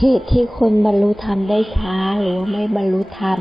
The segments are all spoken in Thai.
เหตุที่คนบรรลุธรรมได้ช้าหรือว่าไม่บรรลุธรรม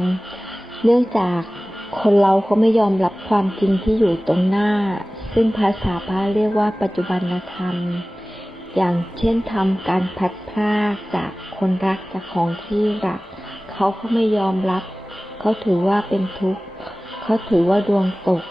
เนื่องจากคนเราเขาไม่ยอมรับความจริงที่อยู่ตรงหน้า ซึ่งภาษาพระเรียกว่าปัจจุบันธรรม อย่างเช่นทำการพัดพรากจากคนรักจากของที่รัก เขาก็ไม่ยอมรับ เขาถือว่าเป็นทุกข์ เขาถือว่าดวงตก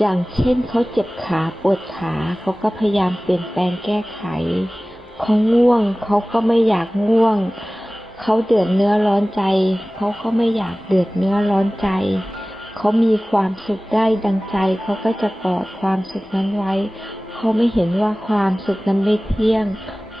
อย่างเช่นเขาเจ็บขาปวดขาเขาก็พยายามเปลี่ยนแปลงแก้ไข เขาง่วง เขาก็ไม่อยากง่วง เขาเดือดเนื้อร้อนใจ เขาก็ไม่อยากเดือดเนื้อร้อนใจ เขามีความสุขได้ดังใจ เขาก็จะกอดความสุขนั้นไว้ เขาไม่เห็นว่าความสุขนั้นไม่เที่ยง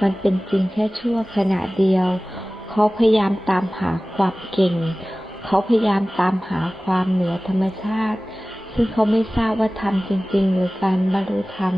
มันเป็นจริงแค่ชั่วขณะเดียว เขาพยายามตามหาความเก่ง เขาพยายามตามหาความเหนือธรรมชาติ ซึ่งเขาไม่ทราบว่าธรรมจริง ๆ หรือการบรรลุธรรม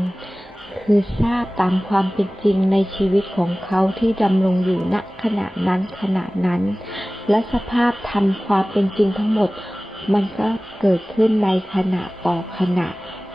คือทราบตามความเป็นจริงในชีวิตของเขาที่ดำรงอยู่ณขณะนั้นขณะนั้น และสภาพธรรมความเป็นจริงทั้งหมด มันก็เกิดขึ้นในขณะต่อขณะ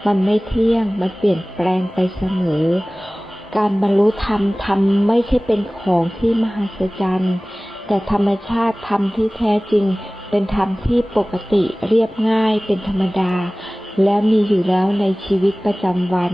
มันไม่เที่ยง มันเปลี่ยนแปลงไปเสมอ การบรรลุธรรมธรรมไม่ใช่เป็นของที่มหัศจรรย์แต่ธรรมชาติธรรมที่แท้จริง เป็นธรรมที่ปกติเรียบง่ายเป็นธรรมดา และมีอยู่แล้วในชีวิตประจำวัน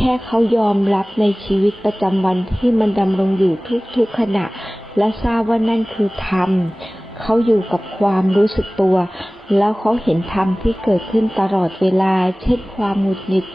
ค่เขายอมรับในชีวิตประจำวันที่มันดำรงอยู่ทุกๆขณะ และทราบว่านั่นคือธรรมเขาอยู่กับความรู้สึกตัว แล้วเขาเห็นธรรมที่เกิดขึ้นตลอดเวลา เช่นความหงุดหงิด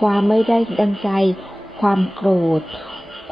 ความไม่ได้ดังใจ ความโกรธ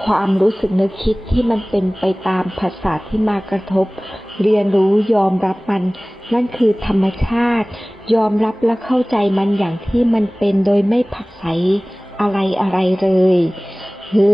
ความรู้สึกนึกคิดที่มันเป็นไปตามภาษาที่มากระทบ เรียนรู้ยอมรับมัน นั่นคือธรรมชาติ ยอมรับและเข้าใจมันอย่างที่มันเป็นโดยไม่ผักใส อะไรอะไรเลย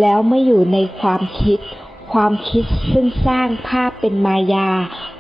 แล้วไม่อยู่ในความคิด ความคิดซึ่งสร้างภาพเป็นมายา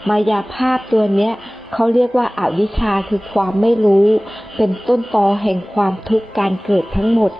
มายาภาพตัวเนี้ยเขาเรียกว่าอาวิชชาคือความไม่รู้ เป็นต้นตอแห่งความทุกข์การเกิดทั้งหมด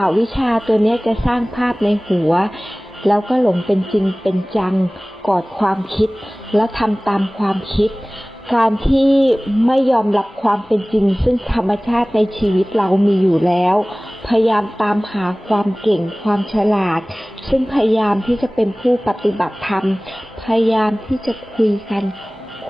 อวิชชาตัวเนี้ยจะสร้างภาพในหัว แล้วก็หลงเป็นจริงเป็นจังกอดความคิด แล้วทำตามความคิด การที่ไม่ยอมรับความเป็นจริง ซึ่งธรรมชาติในชีวิตเรามีอยู่แล้ว พยายามตามหาความเก่งความฉลาด ซึ่งพยายามที่จะเป็นผู้ปฏิบัติธรรม พยายามที่จะคุยกัน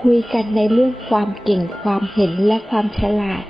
คุยกันในเรื่องความเก่งความเห็นและความฉลาด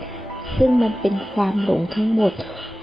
ซึ่งมันเป็นความหลงทั้งหมด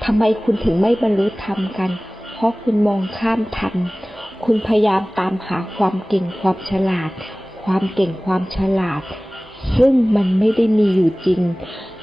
ทำไมคุณถึงไม่บรรลุธรรมกัน เพราะคุณมองข้ามธรรม คุณพยายามตามหาความเก่งความฉลาด ความเก่งความฉลาด ซึ่งมันไม่ได้มีอยู่จริง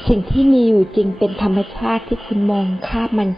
สิ่งที่มีอยู่จริงเป็นธรรมชาติที่คุณมองข้ามมัน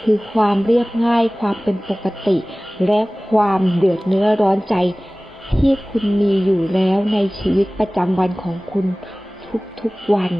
คือความเรียบง่าย ความเป็นปกติ และความเดือดเนื้อร้อนใจ ที่คุณมีอยู่แล้วในชีวิตประจำวันของคุณทุกๆวัน